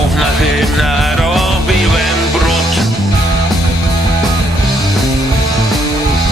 kroków na tym narobiłem brud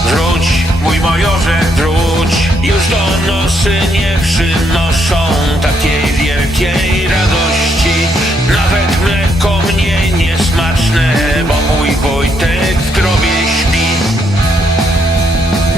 Wróć, mój majorze, wróć Już do nosy nie przynoszą takiej wielkiej radości Nawet mleko mnie niesmaczne, bo mój Wojtek w grobie śpi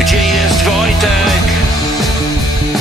Gdzie jest Wojtek?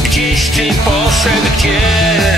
Gdzieś ty poszedł, gdzie?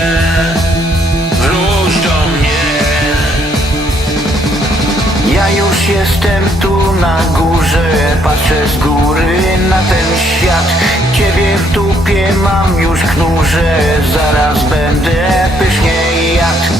Ja już jestem tu na górze, patrzę z góry na ten świat. Ciebie w dupie mam już knurze, zaraz będę pysznie jadł.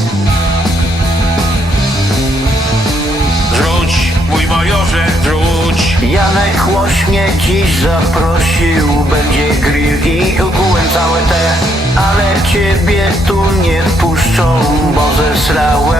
Wróć, mój majorze, wróć Janek Łoś mnie dziś zaprosił, będzie grill i ogółem całe te. Ale ciebie tu nie wpuszczą, bo zesrałeś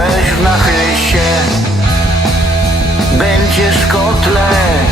Będziesz kotlet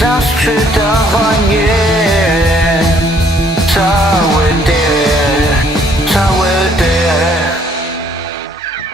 za